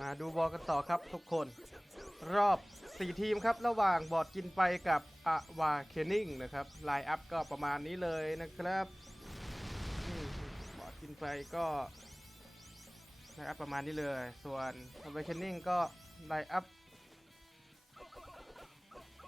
มาดูบอลกันต่อครับทุกคน รอบ 4 ทีมครับ ระหว่างบอร์ดกินไปกับอาวาเคนิงนะครับไลน์อัพก็ประมาณนี้เลยนะครับบอร์ดกินไปก็ไลน์อัพประมาณนี้เลย ส่วนอาวาเคนิงก็ไลน์อัพ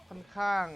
ค่อนข้าง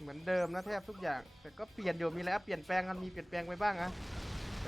เหมือนเดิมนะแทบทุกอย่าง แต่ก็เปลี่ยนอยู่มีไลน์อัพเปลี่ยนแปลงกันมีเปลี่ยนแปลงไปบ้างนะ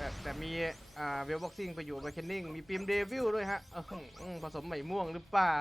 แต่แต่มีอ่าเวลบ็อกซิ่งไปอยู่ไบเคนนิ่งมีปิมเดวิลด้วยฮะออออื้อผสมไหมม่วงหรือเปล่า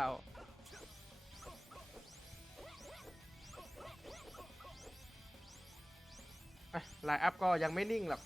ไลน์อัพก็ยังไม่นิ่งหรอก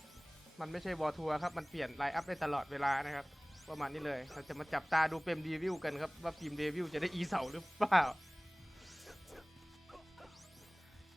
มันไม่ใช่วอทัวร์ครับ มันเปลี่ยนไลน์อัพได้ตลอดเวลานะครับ ประมาณนี้เลย เราจะมาจับตาดูเปมเดวิลกันครับ ว่าปิมเดวิลจะได้อีเสาหรือเปล่า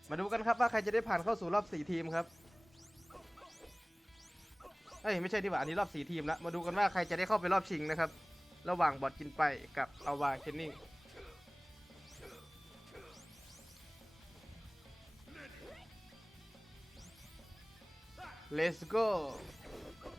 มาดูกันครับว่าใครจะได้ผ่านเข้าสู่รอบ 4 ทีมครับ อ้ยไม่ใช่ดีกว่าอันนี้รอบ4ทีมแล้วมาดูกันว่าใครจะได้เข้าไปรอบชิงนะครับ ระหว่างบอดกินไปกับอาวาเคนนิง Let's go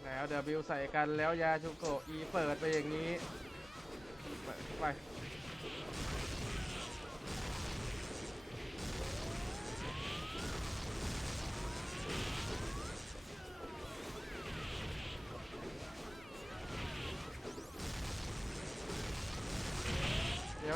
แล้วเดบิวใส่กันแล้วยาชุโกอีเปิดไปอย่างนี้เปิดไป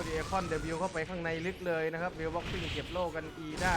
เดียวเดคอนเดบิวเข้าไปข้างในลึกเลยนะครับเวลบ็อกซิ่งเก็บโล่กัน E ได้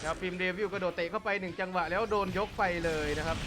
แล้วปิมเดวิลกระโดดเตะเข้าไปหนึ่งจังหวะแล้วโดนยกไปเลยนะครับ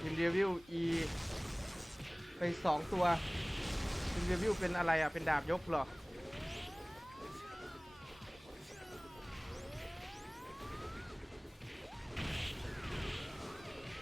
ปิมเดวิล E ไปสองตัวปิมเดวิลเป็นอะไรอะเป็นดาบยกหรอ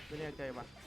ไม่แน่ใจว่ะ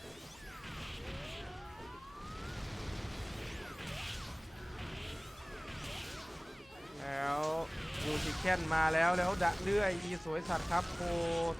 แคนมาแล้วแล้วดะเลื่อยอีสวยสัตว์ครับโค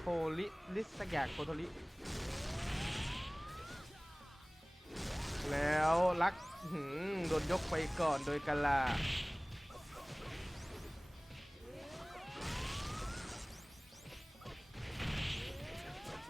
โทลิลิสสักอย่างโคโทลิแล้วลักหืมโดนยกไปก่อนโดยกาลา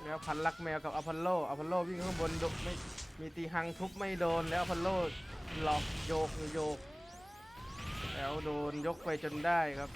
แล้วพันลักแมวกับอพอลโลอพอลโลวิ่งข้างบนโดไม่มีตีหังทุบไม่โดนแล้วอพอลโลหลอกโยกโยก แล้วโดนยกไปจนได้ครับ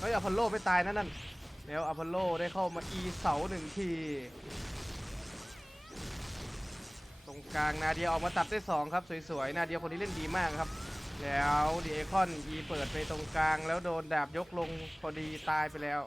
เฮ้ยอพอลโลไม่ตายนะนั่นแล้วอพอลโลได้เข้ามาอีเสาหนึ่งที ตรงกลางนาเดียออกมาตัดได้สองครับสวยๆนาเดียคนนี้เล่นดีมากครับ แล้วดีเอคอนอีเปิดไปตรงกลาง แล้วโดนดาบยกลงพอดีตายไปแล้ว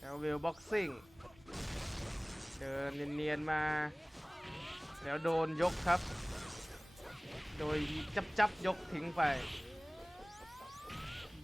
แล้วเวลบ็อกซิ่งเดินเนียนๆมา แล้วโดนยกครับ โดยจับจับๆยกทิ้งไป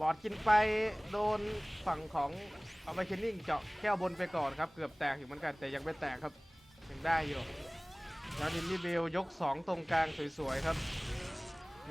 บอดกินไปโดนฝั่งของเอาไปเชนนิ่งเจาะแก้วบนไปก่อนครับ เกือบแตกอยู่เหมือนกันแต่ยังไม่แตกครับยังได้อยู่ แล้วนินนี่เบลยก 2 ตรงกลางสวยๆครับ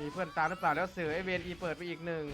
มีเพื่อนตามหรือเปล่าแล้วเสือไอเวนอีเปิดไปอีกหนึ่ง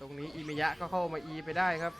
ตรงนี้อีมิยะก็เข้ามาอีไปได้ครับ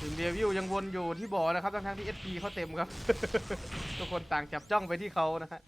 ถึงเดวิลยังวนอยู่ที่บ่อนะครับทั้งๆที่ SP เขาเต็มครับ ทุกคนต่างจับจ้องไปที่เขานะฮะ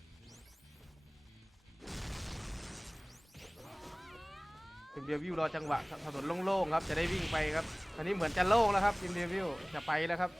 ถึงเดวิลรอจังหวะถนนโล่งๆครับจะได้วิ่งไปครับตอนนี้เหมือนจะโล่งแล้วครับปิมเดวิลจะไปแล้วครับ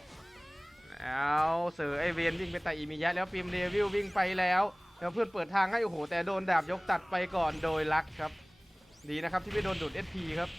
แล้วเสือไอเวนวิ่งไปแต่อีมิยะแล้วปิมเดวิลวิ่งไปแล้วแล้วเพื่อนเปิดทางให้โอ้โหแต่โดนดาบยกตัดไปก่อนโดยลักครับ ดีนะครับที่ไม่โดนดูด SP ครับ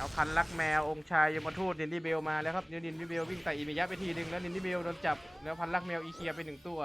เอาพันลักแมวองค์ชายยมทูตนินดิเบลมาแล้วครับนินดิเบลวิ่งไต่อีเมยะไปทีนึงแล้วนินดิเบลโดนจับแล้วพันลักแมวอีเคียไปหนึ่งตัว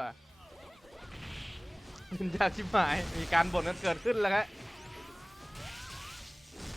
นินจากชิบหายมีการบ่นกันเกิดขึ้นแล้วครับ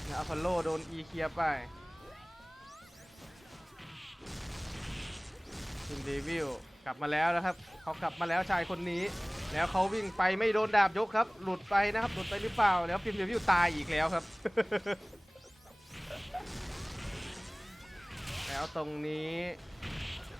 แล้วอพโลโดนอีเคียไปคินเดวิลกลับมาแล้วนะครับเขากลับมาแล้วชายคนนี้ แล้วเขาวิ่งไปไม่โดนดาบยกครับ หลุดไปนะครับหลุดไปหรือเปล่าแล้วพิมเดวิลตายอีกแล้วครับ แล้วตรงนี้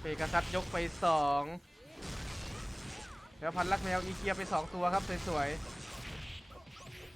เปกาซัสยกไปสองแล้วพันลักแมวอีเกียไปสองตัวครับสวย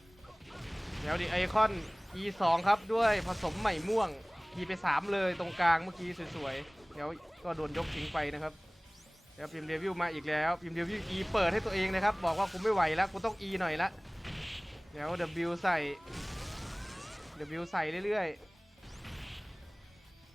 ๆแล้วดิไอคอน e สองครับด้วยผสมใหม่ม่วงทีไปสามเลยตรงกลางเมื่อกี้สวยๆแล้วก็โดนยกทิ้งไปนะครับแล้วพิมพ์เดวิวมาอีกแล้วพิมพ์เดวิว e เปิดให้ตัวเองนะครับ บอกว่ากูไม่ไหวแล้วกูต้อง e หน่อยละแล้ว w ใส่ w ใส่เรื่อยๆ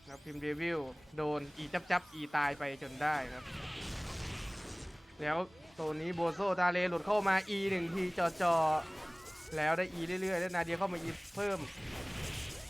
แล้วพิมพ์เดวิลโดนอีจับจับอีตายไปจนได้ครับ แล้วตัวนี้โบโซตาเลหลุดเข้ามา E หนึ่งทีจอจอแล้วได้ E เรื่อยๆแล้วนาเดียเข้ามา E เพิ่ม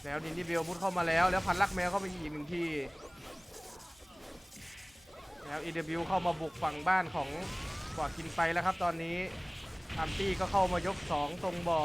แล้วดินนี่เบลมุดเข้ามาแล้ว แล้วพันลักแมวเข้ามาอีหนึ่งทีแล้ว EW เข้ามาบุกฝั่งบ้านของกว่ากินไปแล้วครับตอนนี้อัมตี้ก็เข้ามายก 2 ตรงบ่อ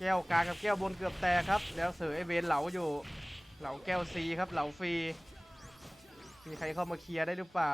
แก้วกลางกับแก้วบนเกือบแตกครับ แล้วเสือไอเวนเหลาอยู่ เหลาแก้วซีครับ เหลาฟรี มีใครเข้ามาเคลียร์ได้หรือเปล่า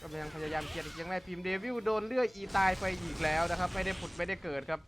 ก็ยังพยายามเคลียร์ยังไม่พิมพ์เดวิลโดนเลือดอีตายไปอีกแล้วนะครับ ไม่ได้ผุดไม่ได้เกิดครับ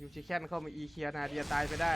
ยูชิแคนเข้ามาอีเคลียร์นาเดียตายไปได้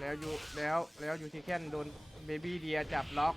แล้วยูแล้วแล้วยูชิแคนโดนเบบี้เดียจับล็อก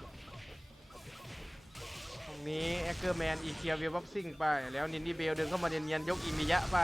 นี้แอคเกอร์แมนอีเคียเวลบ็อกซิ่งไป แล้วนินนี่เบลเดินเข้ามาเนียนๆยกอิมิยะไป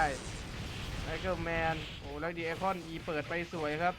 แอคเกอร์แมนโอ้แล้วดีไอคอนอีเปิดไปสวยครับ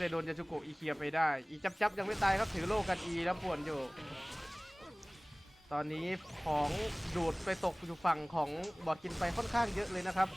แต่โดนยาจุโกะอีเคียไปได้ อีจับจับยังไม่ตายครับถือโลกันอีแล้วป่วนอยู่ ตอนนี้ของดูดไปตกอยู่ฝั่งของบอดกินไปค่อนข้างเยอะเลยนะครับ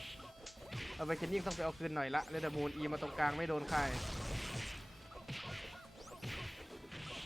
เอาไปเคนนิ่งต้องไปเอาคืนหน่อยละเรดมูนอีมาตรงกลางไม่โดนใคร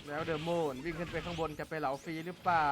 แล้วเดอะมูนวิ่งขึ้นไปข้างบนจะไปเหลาฟรีหรือเปล่า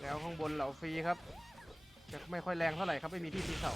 แล้วข้างบนเหลาฟรีครับ จะไม่ค่อยแรงเท่าไหร่ครับไม่มีที่ตีเสา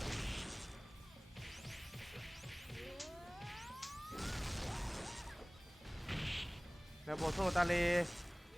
แล้วโบโซตาเล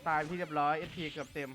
ตายที่เรียบร้อย SP เกือบเต็ม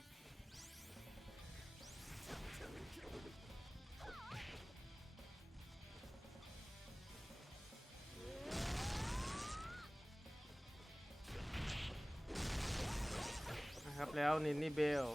นะครับแล้วนินนี่เบล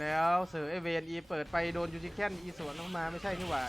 แล้วเสือเอเวนอีเปิดไปโดนยูจิแคนอีสวนเข้ามาไม่ใช่นี่หว่า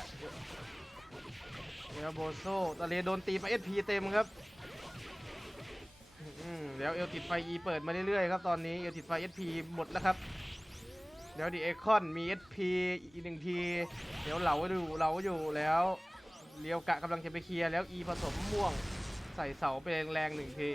แล้วโบโซตะเลโดนตีไปเอสพีเต็มครับแล้วเอลติดไฟอีเปิดมาเรื่อยๆครับตอนนี้เอลติดไฟเอสพีหมดแล้วครับเดี๋ยวดีเอคอนมีเอสพีอีกหนึ่งทีเดี๋ยวเหลาอยู่เหลาอยู่แล้วเลียวกะกำลังจะไปเคลียร์แล้วอีผสมม่วงใส่เสาไปแรงๆหนึ่งที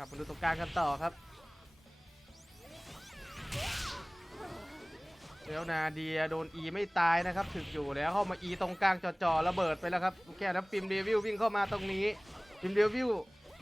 ลับมาดูตรงกลางกันต่อครับแล้วนาเดียโดนอีไม่ตายนะครับถึกอยู่แล้วเข้ามาอีตรงกลางจอๆระเบิดไปแล้วครับแก้วแล้วปิมเดวิลวิ่งเข้ามาตรงนี้ปิมเดวิล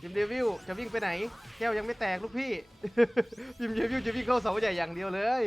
ปิมเดวิลจะวิ่งไปไหน แก้วยังไม่แตกลูกพี่ปิมเดวิลจะวิ่งเข้าเสาใหญ่อย่างเดียวเลย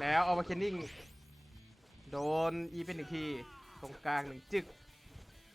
แล้วเอามาเคนนิ่ง โดนอีเป็นหนึ่งที ตรงกลางหนึ่งจึก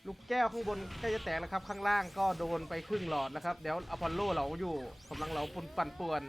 ลูกแก้วข้างบนใกล้จะแตกแล้วครับ ข้างล่างก็โดนไปครึ่งหลอดแล้วครับเดี๋ยวอพอลโลเหลาอยู่กำลังเหลาปุ่นปั่นป่วน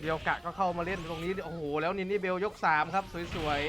เดียวกะก็เข้ามาเล่นตรงนี้โอ้โหแล้วนินนี่เบลยก 3 ครับ สวย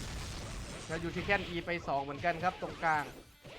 ๆแล้วยูทิแคนอีไป 2 เหมือนกันครับตรงกลาง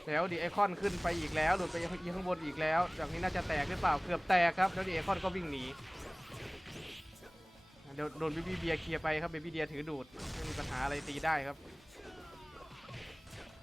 แล้วดีไอคอนขึ้นไปอีกแล้วหลุดไปอีข้างบนอีกแล้วจากนี้น่าจะแตกหรือเปล่าเกือบแตกครับแล้วดีไอคอนก็วิ่งหนี เดี๋ยวโดนเบบี้เบียร์เคลียร์ไปครับเบบี้เดียถือดูดไม่มีปัญหาอะไรตีได้ครับ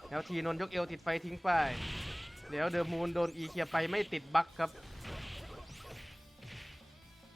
แล้วทีนนยกเอวติดไฟทิ้งไป แล้วเดอะมูนโดนอีเคลียร์ไปไม่ติดบั๊กครับ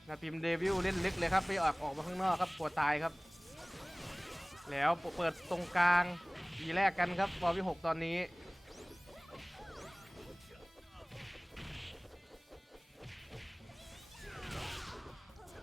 นาปิมเดวิลเล่นลึกเลยครับไม่ออกออกมาข้างนอกครับกลัวตายครับ แล้วเปิดตรงกลางอีแรกกันครับบอลวิหกตอนนี้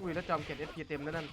อุ้ยแล้วจอมเก็บ FP เต็มแล้วนั่น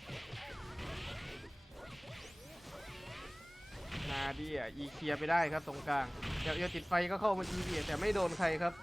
นาดีอะอีเคลียร์ไปได้ครับตรงกลางเดี๋ยวเอติดไฟก็เข้ามาอีเบียแต่ไม่โดนใครครับ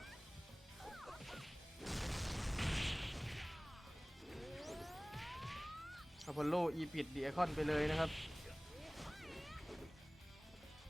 อพอลโลอีปิดดีไอคอนไปเลยนะครับ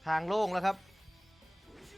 ทางโล่งแล้วครับ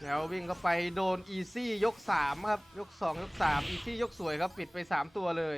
แล้ววิ่งเข้าไปโดนอีซี่ยก 3 ครับ ยก 2 ยก 3 อีซี่ยกสวยครับ ปิดไป 3 ตัวเลย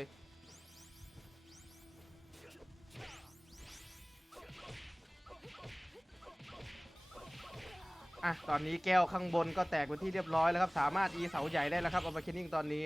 อะตอนนี้แก้วข้างบนก็แตกเป็นที่เรียบร้อยแล้วครับสามารถอีเสาใหญ่ได้แล้วครับอามาเคนนิ่งตอนนี้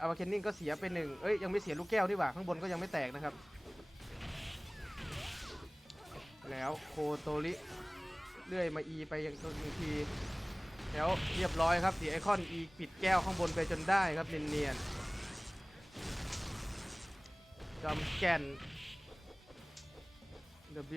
อามาเคนนิ่งก็เสียไปหนึ่งเอ้ยยังไม่เสียลูกแก้วนี่หว่าข้างบนก็ยังไม่แตกนะครับ แล้วโคโตริเลื่อยมาอีไปอย่างตัวหนึ่งทีแล้วเรียบร้อยครับดีไอคอนอีปิดแก้วข้างบนไปจนได้ครับเนียนๆจอมแกน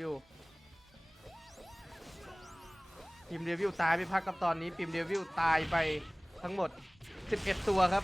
W ปิมเดวิลตายไปพักกับตอนนี้ปิมเดวิลตายไปทั้งหมด 11 ตัวครับ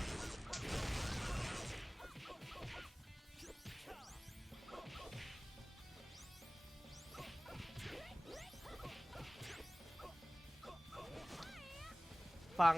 ฝั่ง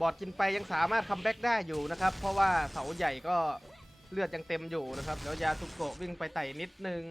บอดกินไปยังสามารถคัมแบ็กได้อยู่นะครับ เพราะว่าเสาใหญ่ก็เลือดยังเต็มอยู่นะครับ แล้วยาสุโกวิ่งไปไต่นิดนึง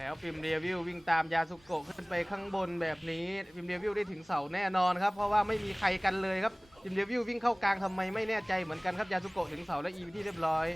แล้วปิมเดวิลวิ่งตามยาสุโกะขึ้นไปข้างบนแบบนี้ปิมเดวิลได้ถึงเสาแน่นอนครับเพราะว่าไม่มีใครกันเลยครับปิมเดวิลวิ่งเข้ากลางทำไมไม่แน่ใจเหมือนกันครับยาสุโกะถึงเสาและอีที่เรียบร้อย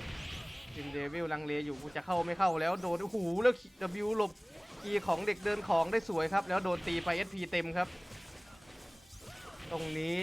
ปิมเดวิลลังเลอยู่กูจะเข้าไม่เข้าแล้วโดนโอ้โหแล้ว W หลบอีของเด็กเดินของได้สวยครับ แล้วโดนตีไป SP เต็มครับ ตรงนี้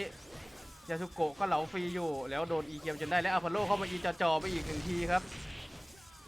ยาสุโกะก็เหลาฟรีอยู่ แล้วโดนอีเกียมจนได้แล้วอัพอลโลเข้ามาอีจอจอไปอีกหนึ่งทีครับ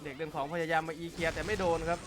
เด็กเดินของพยายามมาอีเกียแต่ไม่โดนครับ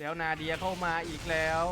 แล้วนาเดียเข้ามาอีกแล้ว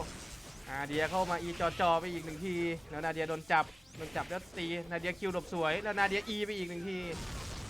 นาเดียเข้ามาอีจอจอไปอีกหนึ่งที แล้วนาเดียโดนจับโดนจับแล้วตีนาเดียคิวหลบสวย แล้วนาเดียอีไปอีกหนึ่งที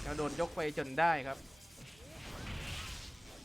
แล้วโดนยกไปจนได้ครับ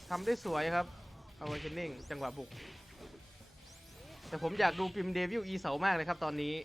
ทำได้สวยครับเอาไว้เชนนิ่งจังหวะบุก แต่ผมอยากดูปิมเดวิลอีเสามากเลยครับตอนนี้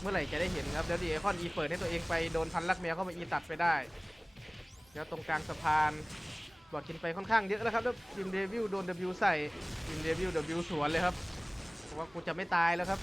เมื่อไหร่จะได้เห็นครับแล้วดีไอคอนอีเปิดให้ตัวเองไปโดนพันลักแมวเข้ามาอีตัดไปได้ แล้วตรงกลางสะพาน บอดกินไปค่อนข้างเยอะแล้วครับแล้วบิมเดวิลโดน W ใส่บิมเดวิล W สวนเลยครับผมว่ากูจะไม่ตายแล้วครับ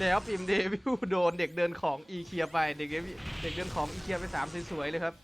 แล้วปิมเดวิลโดนเด็กเดินของอีเคียไปเด็กเดวิเด็กเดินของอีเคียไปสามสวยๆเลยครับ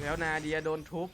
แล้วนาเดียโดนทุบ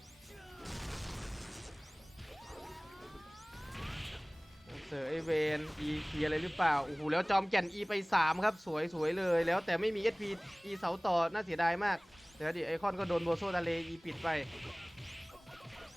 เอไอเวนอีเคลียอะไรหรือเปล่าโอ้โหแล้วจอมแก่นอีไป 3 ครับ สวยสวยเลย แล้วแต่ไม่มี SP อีเสาต่อน่าเสียดายมากเดี๋ยวดิไอคอนก็โดนโบโซดาเลอีปิดไป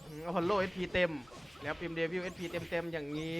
อพอลโล SP เต็ม แล้วปิมเดวิล SP เต็มเต็มๆอย่างนี้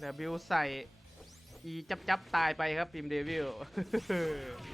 เดวิลใส่อีจับจับตายไปครับปิมเดวิล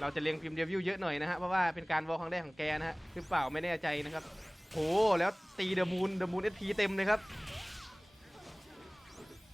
เราจะเลี้ยงปิมเดวิลเยอะหน่อยนะฮะ เพราะว่าเป็นการวอลครั้งแรกของแกนะฮะหรือเปล่าไม่แน่ใจนะครับ โห แล้วตีเดอะมูนเดอะมูน SP เต็มเลยครับ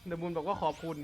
เดมูนบอกว่าขอบคุณ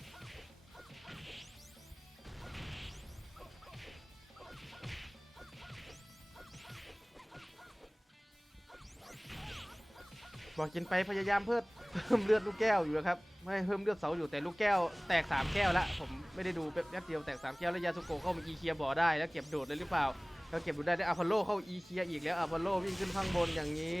บอกกินไปพยายามเพิ่มเพิ่มเลือดลูกแก้วอยู่นะครับไม่เพิ่มเลือดเสาอยู่แต่ลูกแก้วแตกสามแก้วละผมไม่ได้ดูแป๊บเดียวแตกสามแก้วแล้วยาสุโกเข้ามาอีเคียบ่อได้แล้วเก็บโดดเลยหรือเปล่าแล้วเก็บโดดได้ได้อพอลโลเข้าอีเคียอีกแล้วอพอลโลวิ่งขึ้นข้างบนอย่างนี้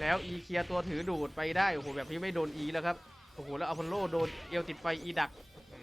แล้วอีเคียตัวถือดูดไปได้โอ้โหแบบนี้ไม่โดนอีแล้วครับโอ้โหแล้วอพอลโลโดนเอวติดไฟอีดัก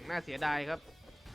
น่าเสียดายครับ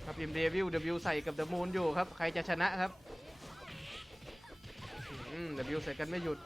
ครับพิมเดวิลเดวิลใส่กับเดอะมูนอยู่ครับใครจะชนะครับอืมเดวิลใส่กันไม่หยุด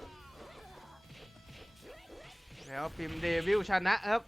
แล้วปิมเดวิลชนะครับ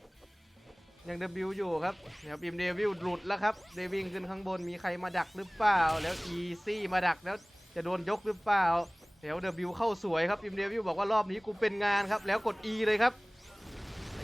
ยังเดบิวอยู่ครับแล้วปิมเดวิลหลุดแล้วครับเดวิงขึ้นข้างบนมีใครมาดักหรือเปล่า แล้วอีซี่มาดักแล้วจะโดนยกหรือเปล่า แล้วเดบิวเข้าสวยครับปิมเดวิลบอกว่ารอบนี้กูเป็นงานครับ แล้วกด E เลยครับ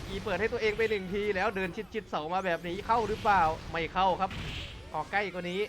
อีเปิดให้ตัวเองไปหนึ่งทีแล้วเดินชิดๆเสามาแบบนี้เข้าหรือเปล่าไม่เข้าครับออกใกล้กว่านี้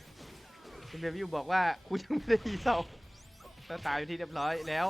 ปิมเดวิลบอกว่ากูยังไม่ได้อีเสาแล้วตายอยู่ที่เรียบร้อยแล้ว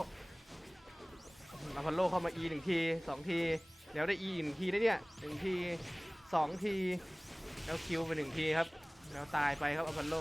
อพอลโลเข้ามา E หนึ่งทีสองทีแล้วได้ E หนึ่งทีได้เนี่ยหนึ่งทีสองทีแล้วคิวไปหนึ่งทีครับแล้วตายไปครับอพอลโล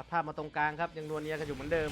ตัดภาพมาตรงกลางครับยังนวลเนียกันอยู่เหมือนเดิม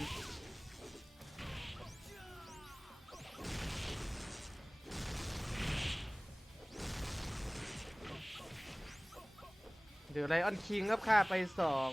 เดี๋ยวไลออนคิงครับฆ่าไปสอง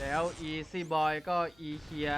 แล้ว Easy Boy ก็ E เคีย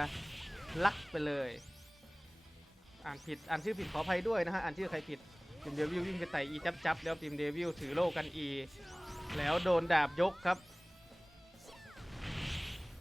ลักไปเลย อ่านผิด อ่านชื่อผิดขออภัยด้วยนะฮะ อ่านชื่อใครผิดทีมเดวิลวิ่งไปไต่ E จับจับแล้วทีมเดวิลถือโล่กัน E แล้วโดนดาบยกครับ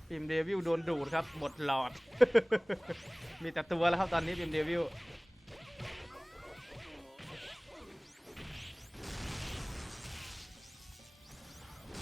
ทีมเดวิลโดนดูดครับ หมดหลอด มีแต่ตัวแล้วครับตอนนี้ทีมเดวิล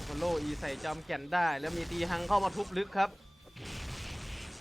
โคโลอีใส่จอมแก่นได้ แล้วมีตีหังเข้ามาทุบลึกครับ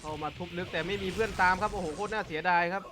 เข้ามาทุบลึกแต่ไม่มีเพื่อนตามครับ โอ้โห โคตรน่าเสียดายครับ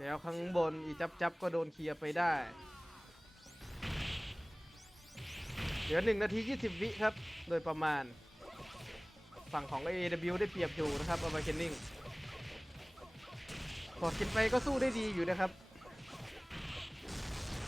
แล้วข้างบนอีจับจับก็โดนเคลียร์ไปได้ เหลือ 1 นาที 20 วิครับ โดยประมาณ ฝั่งของ AW ได้เปรียบอยู่นะครับเอาไปเคนนิงพอกินไปก็สู้ได้ดีอยู่นะครับ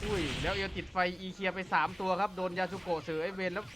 อุ้ย แล้วเอลติดไฟอีเคียไป 3 ตัวครับ โดนยาสุโกะเสือไอเวนแล้ว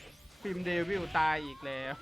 ฟิล์มเดวิลตายอีกแล้ว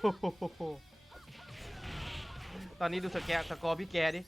ตอนนี้ดูสแกสกอร์พี่แกดิ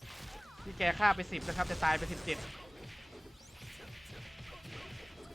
พี่แกฆ่าไป10นะครับจะตายไป17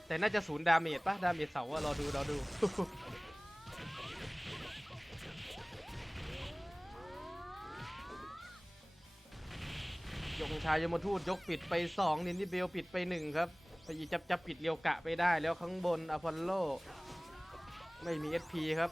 แต่น่าจะศูนย์ดาเมจปะดาเมจเสาอะรอดูรอดู ยงชายยมทูตยกปิดไป2นินทิเบลปิดไป1ครับไปอีจับจับปิดเรียวกะไปได้แล้วข้างบนอพอลโล ไม่มี SP ครับ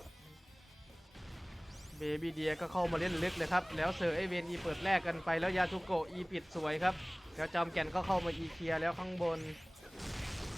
เบบี้เดียก็เข้ามาเล่นลึกเลยครับ แล้วเซอร์ไอเวนอีเปิดแรกกันไปแล้วยาทุโกะอีปิดสวยครับ แล้วจอมแก่นก็เข้ามาอีเคลียแล้วข้างบน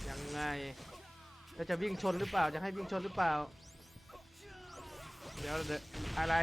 ยังไงแล้วจะวิ่งชนหรือเปล่าจะให้วิ่งชนหรือเปล่าเดี๋ยวอะไร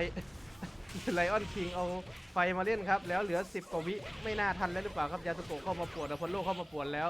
ไลออนคิงเอาไฟมาเล่นครับ แล้วเหลือ 10กว่าวิไม่น่าทันแล้วหรือเปล่าครับยาสุโกเข้ามาปวดอพอลโลเข้ามาปวดแล้ว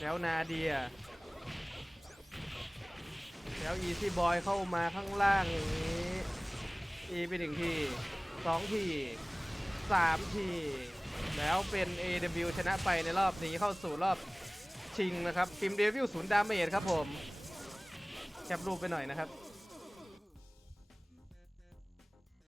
แล้วนาเดีย แล้วอีซี่บอยเข้ามาข้างล่างอย่างนี้ อีไปหนึ่งทีสองทีสามที แล้วเป็น AW ชนะไปในรอบนี้เข้าสู่รอบชิงนะครับ ฟิล์มเดวิลศูนย์ดาเมจครับผม แคปรูปไปหน่อยนะครับ